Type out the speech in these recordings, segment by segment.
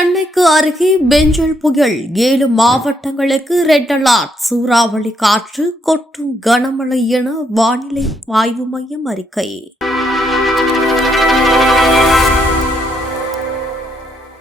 சென்னைக்கு அருகே பெஞ்சல் புயல். ஏழு மாவட்டங்களுக்கு ரெட் அலர்ட் சூறாவளி காற்று கொட்டும் கனமழை என வானிலை ஆய்வு மையம் அறிக்கை.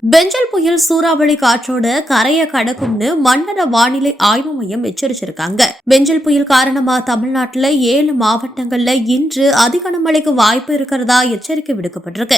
பெஞ்சல் புயல் சூறாவளி காற்றோட கரையை கடக்கும்னு மண்டல வானிலை ஆய்வு மையம் எச்சரிச்சிருக்காங்க. பெஞ்சல் புயல் காரணமா தமிழ்நாட்டில் ஏழு மாவட்டங்கள்ல இன்று அதிக மழைக்கு வாய்ப்பு இருக்கிறதா எச்சரிக்கை விடுக்கப்பட்டிருக்கு.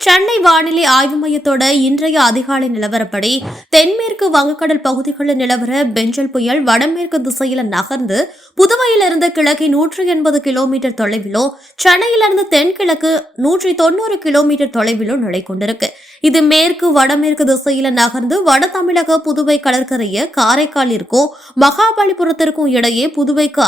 சென்னை வானிலை ஆய்வு மையத்தோட இன்றைய அதிகாலை நிலவரப்படி தென்மேற்கு வங்கக்கடல் பகுதிகளில் நிலவர பெஞ்சல் புயல் வடமேற்கு திசையில நகர்ந்து புதுவையிலிருந்து கிழக்கே நூற்றி எண்பது கிலோமீட்டர் தொலைவிலோ சென்னையிலிருந்து தென்கிழக்கு நூற்றி தொண்ணூறு கிலோமீட்டர் தொலைவிலோ நிலை கொண்டிருக்கு இது மேற்கு வடமேற்கு திசையில நகர்ந்து வட தமிழக புதுவை கடற்கரைய காரைக்காலிற்கும் மகாபலிபுரத்திற்கும் இடையே புதுவைக்கு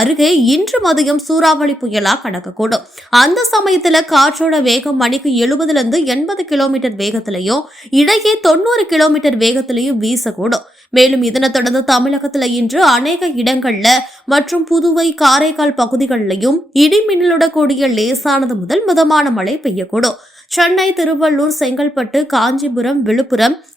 அருகே இன்று மதியம் சூறாவளி புயலா கடக்கக்கூடும் அந்த சமயத்துல காற்றோட வேகம் மணிக்கு எழுபதுல இருந்து எண்பது கிலோமீட்டர் வேகத்திலையும் இடையே தொண்ணூறு கிலோமீட்டர் வேகத்திலையும் வீசக்கூடும். மேலும் இதனைத் தொடர்ந்து தமிழகத்துல இன்று அநேக இடங்கள்ல மற்றும் புதுவை காரைக்கால் பகுதிகளிலையும் இடி மின்னலுடன் கூடிய லேசானது முதல் மிதமான மழை பெய்யக்கூடும். சென்னை திருவள்ளூர் செங்கல்பட்டு காஞ்சிபுரம் விழுப்புரம்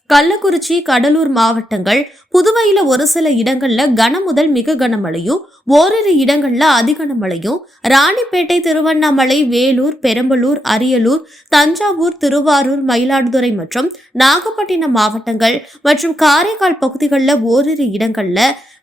கள்ளக்குறிச்சி கடலூர் மாவட்டங்கள். புதுவையில ஒரு சில இடங்கள்ல கன முதல் மிக கனமழையும் ஓரிரு இடங்கள்ல அதிகனமழையும் ராணிப்பேட்டை திருவண்ணாமலை வேலூர் பெரம்பலூர் அரியலூர் தஞ்சாவூர் திருவாரூர் மயிலாடுதுறை மற்றும் நாகப்பட்டினம் மாவட்டங்கள் மற்றும் காரைக்கால் பகுதிகளில் ஓரிரு இடங்கள்ல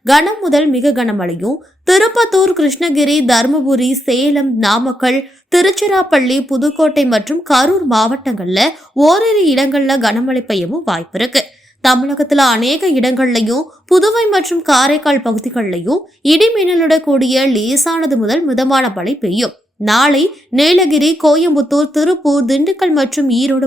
கனம் முதல் மிக கனமழையும் திருப்பத்தூர் கிருஷ்ணகிரி தருமபுரி சேலம் நாமக்கல் திருச்சிராப்பள்ளி புதுக்கோட்டை மற்றும் கரூர் மாவட்டங்கள்ல ஓரிரு இடங்கள்ல கனமழை பெய்யவும் வாய்ப்பு இருக்கு. தமிழகத்துல அநேக இடங்கள்லையும் புதுவை மற்றும் காரைக்கால் பகுதிகளிலையும் இடிமின்னலுடன் கூடிய லேசானது முதல் மிதமான மழை பெய்யும். நாளை நீலகிரி கோயம்புத்தூர் திருப்பூர் திண்டுக்கல் மற்றும் ஈரோடு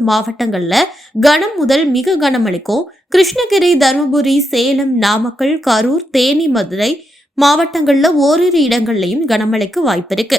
மாவட்டங்களில் கனம் முதல் மிக கனமழைக்கும் கிருஷ்ணகிரி தருமபுரி சேலம் நாமக்கல் கரூர் தேனி மதுரை மாவட்டங்களில் ஓரிரு இடங்கள்லையும் கனமழைக்கு வாய்ப்பு இருக்கு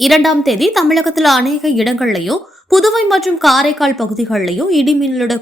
இரண்டாம் தேதி தமிழகத்தில் அநேக இடங்கள்லையும் புதுவை மற்றும் காரைக்கால் பகுதிகளிலும் இடி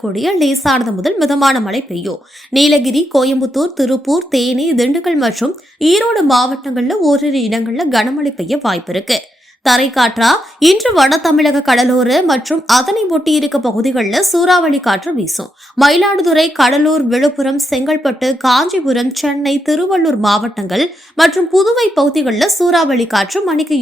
கூடிய லேசானது முதல் மிதமான மழை பெய்யும். நீலகிரி கோயம்புத்தூர் திருப்பூர் தேனி திண்டுக்கல் மற்றும் ஈரோடு மாவட்டங்களில் ஓரிரு இடங்களில் கனமழை பெய்ய வாய்ப்பு இருக்கு. தரைக்காற்றா இன்று வட தமிழக கடலோர மற்றும் அதனை ஒட்டி இருக்க பகுதிகளில் சூறாவளி காற்று வீசும். மயிலாடுதுறை கடலூர் விழுப்புரம் செங்கல்பட்டு காஞ்சிபுரம் சென்னை திருவள்ளூர் மாவட்டங்கள் மற்றும் புதுவை பகுதிகளில் சூறாவளி காற்று மணிக்கு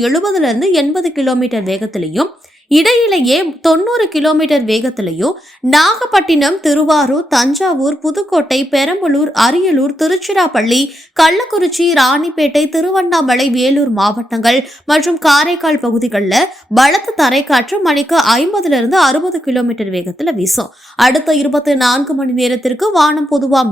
எழுபதுல இருந்து எண்பது கிலோமீட்டர் வேகத்திலையும் இடையிலேயே தொண்ணூறு கிலோமீட்டர் வேகத்திலையும் நாகப்பட்டினம் திருவாரூர் தஞ்சாவூர் புதுக்கோட்டை பெரம்பலூர் அரியலூர் திருச்சிராப்பள்ளி கள்ளக்குறிச்சி ராணிப்பேட்டை திருவண்ணாமலை வேலூர் மாவட்டங்கள் மற்றும் காரைக்கால் பகுதிகளில் பலத்த தரைக்காற்று மணிக்கு ஐம்பதுலேருந்து அறுபது கிலோமீட்டர் வேகத்தில் வீசும். அடுத்த இருபத்தி நான்கு மணி நேரத்திற்கு வானம் பொதுவாக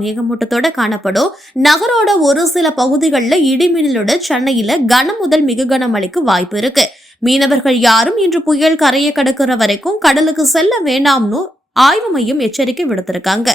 மேகமூட்டத்தோட காணப்படும். நகரோட ஒரு சில பகுதிகளில் இடிமின்னலோட சென்னையில் கன முதல் மிக கனமழைக்கு வாய்ப்பு இருக்குது மீனவர்கள் யாரும் இன்று புயல் கரையை கடக்கிற வரைக்கும் கடலுக்கு செல்ல வேண்டாம்னு ஆய்வு மையம் எச்சரிக்கை விடுத்திருக்காங்க.